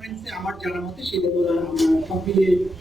কনফারেন্সে আমার জানা মতে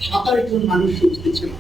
সাতাশ জন মানুষ উপস্থিত ছিল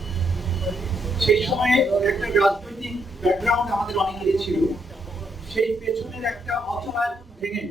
সেই সময়ে একটা রাজনৈতিক ব্যাকগ্রাউন্ড আমাদের অনেকেরই ছিল। সেই পেছনের একটা ভেঙে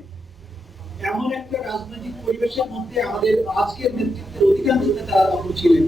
এমন একটা রাজনৈতিক পরিবেশের মধ্যে আমাদের আজকের নেতৃত্বের অধিকাংশ নেতারা তখন ছিলেন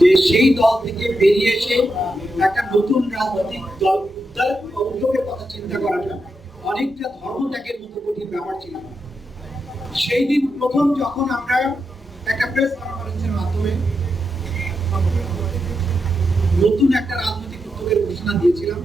যে সেই দল থেকে বেরিয়ে এসে একটা নতুন রাজনৈতিক দল উদ্যোগের কথা চিন্তা করাটা অনেকটা ধর্মত্যাগের মতো কঠিন ব্যাপার ছিল সেই দিন প্রথম যখন আমরা একটা প্রেস কনফারেন্সের মাধ্যমে নতুন একটা রাজনৈতিক উদ্যোগের ঘোষণা দিয়েছিলাম,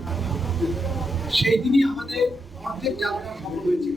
সেই দিনই আমাদের অর্ধেক যাত্রা সফল হয়েছিল।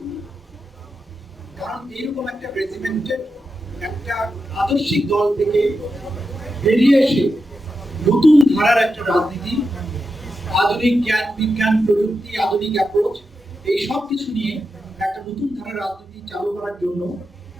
কারণ এইরকম একটা রেজিমেন্টেড একটা আদর্শিক দল থেকে বেরিয়ে এসে নতুন ধারার একটা রাজনীতি, আধুনিক জ্ঞান, বিজ্ঞান, প্রযুক্তি, আধুনিক অ্যাপ্রোচ এই সব কিছু নিয়ে একটা নতুন ধারার রাজনীতি চালু করার জন্য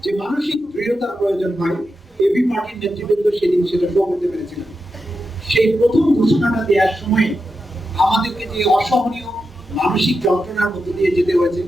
যে মানসিক দৃঢ়তার প্রয়োজন হয়, এবি পার্টির নেতৃবৃন্দ সেদিন সেটা শো করতে পেরেছিলেন। সেই প্রথম ঘোষণাটা দেওয়ার সময় আমাদেরকে যে অসহনীয় মানসিক যন্ত্রণার মধ্যে দিয়ে যেতে হয়েছে,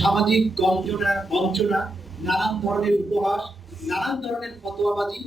সামাজিক গঞ্জনা, বঞ্চনা, নানান ধরনের উপহাস, নানান ধরনের ফতোয়াবাজি,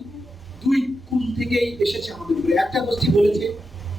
দুই কুল থেকেই এসেছে আমাদের উপরে। একটা গোষ্ঠী বলেছে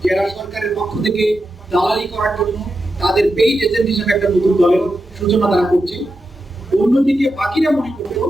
যে এরা সরকারের পক্ষ থেকে দালালি করার জন্য তাদের পেইড এজেন্ট হিসেবে একটা নতুন দলের সূচনা তারা করছে। অন্যদিকে বাকিরা মনে করতো,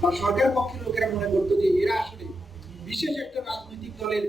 বা সরকার পক্ষের লোকেরা মনে করতো যে এরা আসলে বিশেষ একটা রাজনৈতিক দলের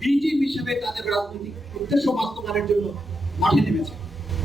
বি টিম হিসেবে তাদের রাজনৈতিক উদ্দেশ্য বাস্তবায়নের জন্য মাঠে নেমেছে।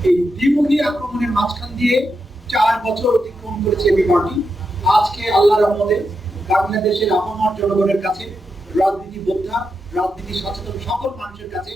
এই দ্বিমুখী আক্রমণের মাঝখান দিয়ে চার বছর অতিক্রম করেছে এবি পার্টি আজকে আল্লাহ রহমতে বাংলাদেশের আপামর জনগণের কাছে, রাজনীতি বোদ্ধা, রাজনীতি সচেতন সকল মানুষের কাছে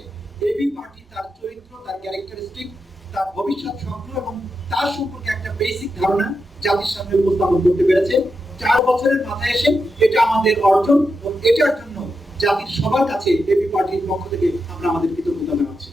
এবি পার্টি তার চরিত্র, তার ক্যারেক্টারিস্টিক, তার ভবিষ্যৎ স্বপ্ন এবং তার সম্পর্কে একটা বেসিক ধারণা জাতির সামনে উপস্থাপন করতে পেরেছে। চার বছরের মাথায় এসে এটা আমাদের অর্জন এবং এটার জন্য জাতির সবার কাছে এবি পার্টির পক্ষ থেকে আমরা আমাদের কৃতজ্ঞতা জানাচ্ছি।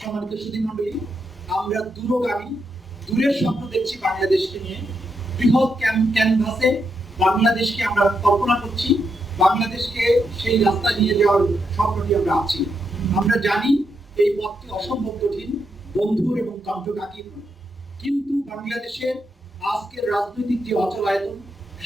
সম্মানিত সুধী মন্ডলী আমরা দূরগামী, দূরের স্বপ্ন দেখছি বাংলাদেশকে নিয়ে। বৃহৎ ক্যানভাসে বাংলাদেশকে আমরা কল্পনা করছি। বাংলাদেশকে সেই রাস্তা নিয়ে যাওয়ার স্বপ্নটি আমরা আছি। আমরা জানি এই পথটি অসম্ভব কঠিন, বন্ধুর এবং কণ্ঠকাকীর কিন্তু বাংলাদেশের আজকের রাজনৈতিক যে অচলায়তন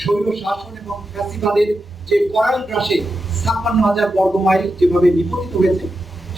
স্বৈর শাসন এবং ফ্যাসিবাদের যে করাল গ্রাসে ছাপ্পান্ন হাজার বর্গ মাইল যেভাবে নিপতিত হয়েছে,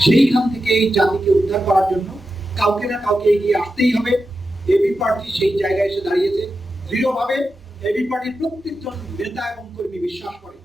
সেইখান থেকে এই জাতিকে উদ্ধার করার জন্য কাউকে না কাউকে এগিয়ে আসতেই হবে। এবি পার্টি সেই জায়গায় এসে দাঁড়িয়েছে। দৃঢ়ভাবে এবি পার্টির প্রত্যেকজন নেতা এবং কর্মী বিশ্বাস করে,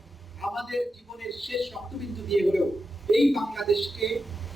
আমাদের জীবনের শেষ রক্তবিন্দু দিয়ে হলেও এই বাংলাদেশকে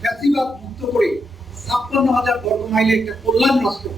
ফ্যাসিবাদ মুক্ত করে ছাপ্পান্ন হাজার বর্গ মাইলে একটা কল্যাণ রাষ্ট্র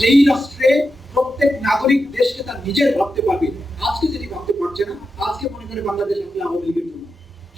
যেই রাষ্ট্রে প্রত্যেক নাগরিক দেশকে তার নিজের ভাবতে পারবে, আজকে যেটি ভাবতে পারছে না, আজকে মনে করে বাংলাদেশ আসলে আওয়ামী লীগের জন্য।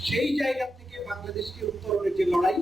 সেই জায়গা থেকে বাংলাদেশকে উত্তরণের যে লড়াই,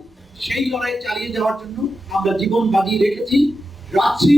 সেই লড়াই চালিয়ে যাওয়ার জন্য আমরা জীবন বাজিয়ে রেখেছি। রাখছি,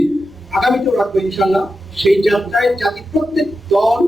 আগামীতেও রাখব ইনশাল্লাহ সেই যাত্রায় জাতি প্রত্যেক দল,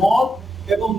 মত এবং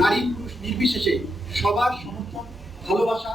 নারী পুরুষ নির্বিশেষে সবার সমর্থন, ভালোবাসা,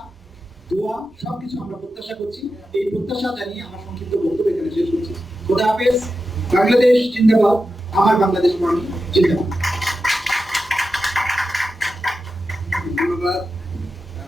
দোয়া, সবকিছু আমরা প্রত্যাশা করছি। এই প্রত্যাশা জানিয়ে আমার সংক্ষিপ্ত বক্তব্য এখানে শেষ করছি। খোদা হাফেজ, বাংলাদেশ জিন্দাবাদ, আমার বাংলাদেশ মানি জিন্দাবাদ।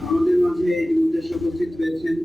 আমাদের মাঝে উদ্দেশ্যে উপস্থিত হয়েছেন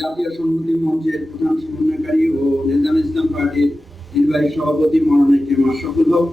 জাতীয় সংহতি মঞ্চের প্রধান সমন্বয়কারী ও নিজাম ইসলাম পার্টির নির্বাহী সভাপতি মৌলানা কেম আশরাফুল হক।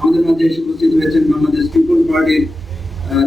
আমাদের মাঝে উপস্থিত হয়েছেন বাংলাদেশ পিপল পার্টির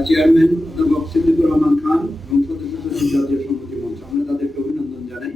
চেয়ারম্যান অধ্যাপক সিদ্দিকুর রহমান খান এবং সদস্য জাতীয় সংহতি মঞ্চ আমরা তাদেরকে অভিনন্দন জানাই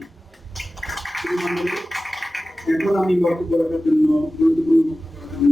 শ্রীমণ্ডলী, এখন আমি বক্তব্য রাখার জন্য, গুরুত্বপূর্ণ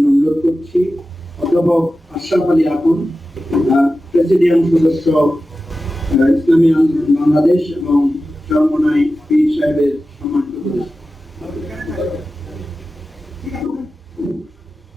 অনুরোধ করছি। অধ্যাপক আশরাফ আলী আপন প্রেসিডিয়াম সদস্য ইসলামী আন্দোলন বাংলাদেশ এবং চরমনাই পীর সাহেবের সম্মানিত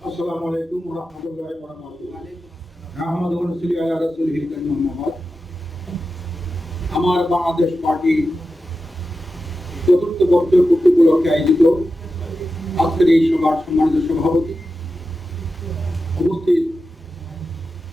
আসসালামু আলাইকুম ওয়া বারাকাতুহু আহমদ ওয়া আলা রাসূলিহিল কারীম আম্মা আমার বাংলাদেশ পার্টি চতুর্থ বর্ষ কর্তৃপক্ষ আয়োজিত আজকের এই সভার সম্মানিত সভাপতি উপস্থিত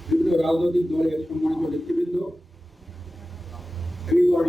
বিভিন্ন রাজনৈতিক দলের সম্মানিত নেতৃবৃন্দ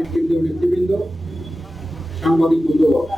কেন্দ্রীয় নেতৃবৃন্দ সাংবাদিক বন্ধুবর্গ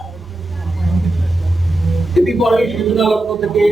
থেকে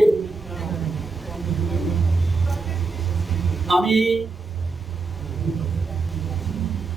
আমি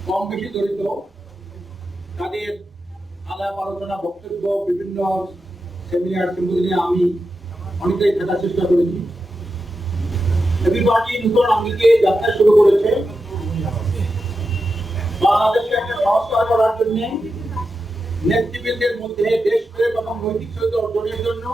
কম বেশি জড়িত তাদের আলাপ আলোচনা বক্তব্য, বিভিন্ন সেমিনার সিম্পোজিয়ামে আমি অনেকটাই থাকার চেষ্টা করেছি। এবি পার্টি নতুন আঙ্গিকে যাত্রা শুরু করেছে। বাংলাদেশকে একটা সংস্কার করার জন্য নেতৃবৃন্দের মধ্যে দেশ প্রেম এবং নৈতিক চরিত্র অর্জনের জন্য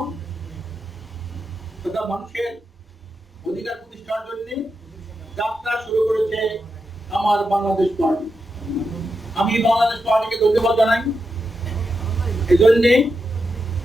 তথা মানুষের অধিকার প্রতিষ্ঠার জন্য যাত্রা শুরু করেছে আমার বাংলাদেশ পার্টি। আমি বাংলাদেশ পার্টিকে ধন্যবাদ জানাই। এই জন্যে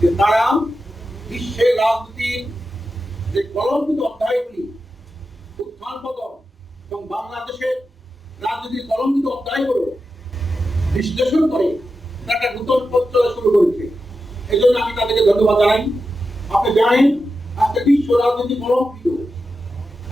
যে তারা বিশ্বের রাজনীতির যে কলঙ্কিত অধ্যায়গুলি, উত্থান পতন এবং বাংলাদেশের রাজনীতির কলঙ্কিত অধ্যায়গুলো বিশ্লেষণ করে একটা নতুন পথ শুরু করেছে। এই জন্য আমি তাদেরকে ধন্যবাদ জানাই। আপনি জানেন, আজকে বিশ্ব রাজনীতি কলঙ্কিত।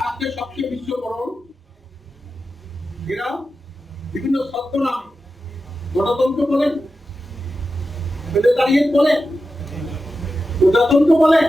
আজকে সবচেয়ে বিশ্বকরণ। এরা বিভিন্ন শব্দ নামে গণতন্ত্র বলেন বলেন প্রজাতন্ত্র বলেন,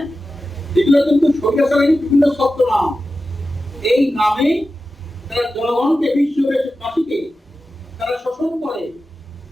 এগুলো কিন্তু বিভিন্ন শব্দ নাম। এই নামে তারা জনগণকে, বিশ্ববাসীকে তারা শোষণ করে।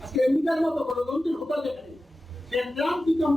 আজকে আমেরিকার মতো গণতন্ত্রের যেখানে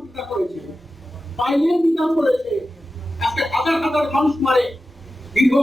টিকা করেছে বিকাম করেছে। আজকে হাজার হাজার মানুষ মারে, দীর্ঘ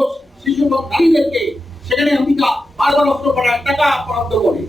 শিশু নারীদেরকে। সেখানে আমেরিকা বারবার অস্ত্র পাঠায়, টাকা বরাদ্দ করে।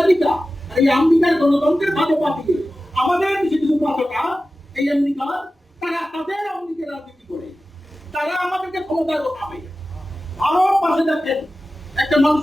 আমেরিকা, আর এই আমেরিকার গণতন্ত্রের ভাগে পা দিয়ে আমাদের কিছু কিছু পাচকা এই আমেরিকা তারা তাদের আমেরিকার রাজনীতি করে। তারা আমাদেরকে ক্ষমতায় বসাবে ভারত পাশে দেখেন, একটা মানুষ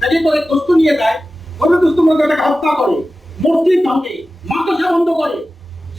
গাড়ি করে দোস্ত নিয়ে যায়, ওই দোস্ত মধ্যে তাকে হত্যা করে মূর্তি ভাঙে, মাদ্রাসা বন্ধ করে,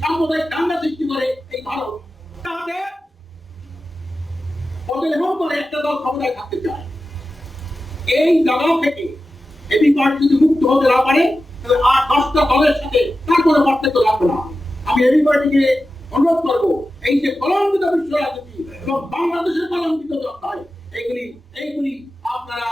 সাম্প্রদায়িক দাঙ্গা সৃষ্টি করে এই ভারত। তাদের পদলেহন করে একটা দল ক্ষমতায় থাকতে চায়। এই জায়গা থেকে এবি পার্টি যদি মুক্ত হতে না পারে, তাহলে আর দশটা দলের সাথে তার কোনো পার্থক্য রাখবে না। আমি এবি পার্টিকে অনুরোধ করব, এই যে কলঙ্কিত বিশ্ব রাজনীতি এবং বাংলাদেশের কলঙ্কিত হয় এইগুলি এইগুলি আপনারা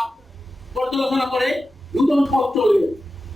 পর্যালোচনা করে নূতন পথ চলবে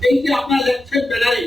এই যে আপনারা দেখছেন ব্যানারে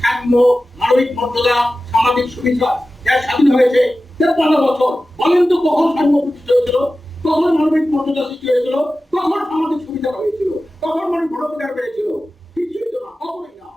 সাম্য মানবিক মর্যাদা, সামাজিক সুবিধা, যা স্বাধীন হয়েছে তেপ্পান্ন বছর বলেন তো কখন সাম্য প্রতিষ্ঠা হয়েছিল কখন মানবিক মর্যাদা সৃষ্টি হয়েছিল কখন সামাজিক সুবিধা হয়েছিল কখন মানুষ ভোটাধিকার পেয়েছিল কিছুই তো না কখনোই না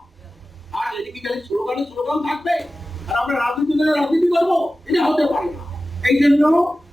আর এদিকে খালি স্লোগানে স্লোগান থাকবে আর আমরা রাজনীতি করে রাজনীতি করব এটা হতে পারে না এই জন্য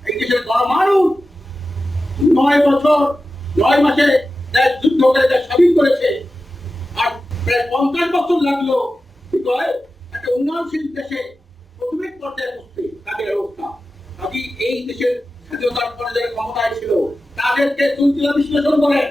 এই দেশের গণমানুষ নয় বছর, নয় মাসে দেশ যুদ্ধ করে দেশ স্বাধীন করেছে। আর প্রায় পঞ্চাশ বছর লাগল কি কয় একটা উন্নয়নশীল দেশে প্রাথমিক পর্যায়ে বসতে তাদের অবস্থা। আজ এই দেশের স্বাধীনতার পরে যারা ক্ষমতায় ছিল, তাদেরকে চুলচিলা বিশ্লেষণ করেন,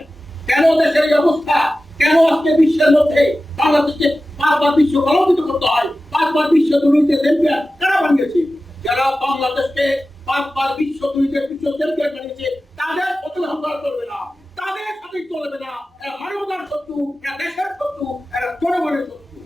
কেন দেশের এই অবস্থা, কেন আজকে বিশ্বের মধ্যে বাংলাদেশকে পাঁচবার বিশ্ব কলঙ্কিত করতে হয় পাঁচবার বিশ্ব দুর্নীতি চ্যাম্পিয়ন কারা বানিয়েছে? যারা বাংলাদেশকে পাঁচবার বিশ্ব দুর্নীতি বিশ্ব চ্যাম্পিয়ন বানিয়েছে, তাদের প্রতিহত করা চলবে না। তাদের সাথে চলবে না। এরা মানবতার শত্রু, এরা দেশের শত্রু, এরা জনগণের শত্রু।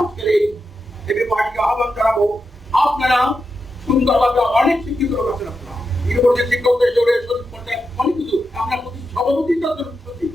আজকের এই পার্টিকে আহ্বান জানাব, আপনারা সুন্দরভাবে অনেক শিক্ষিত লোক আপনারা। ইউনিভার্সিটি শিক্ষকদের জোরে পর্যায়ে অনেক কিছু আপনার প্রতি সভাপতি সচিব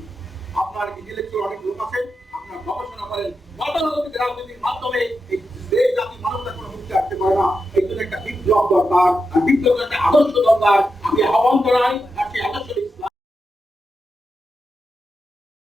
আপনার ইন্টেলেকচুয়াল অনেক লোক আছেন আপনারা গবেষণা করেন গতানুগতিক রাজনীতির মাধ্যমে এই দেশ জাতি মানবতা কোনো মুক্তি আসতে পারে না এই জন্য একটা বিপ্লব দরকার বিপ্লবের আদর্শ দরকার। আমি আহ্বান জানাই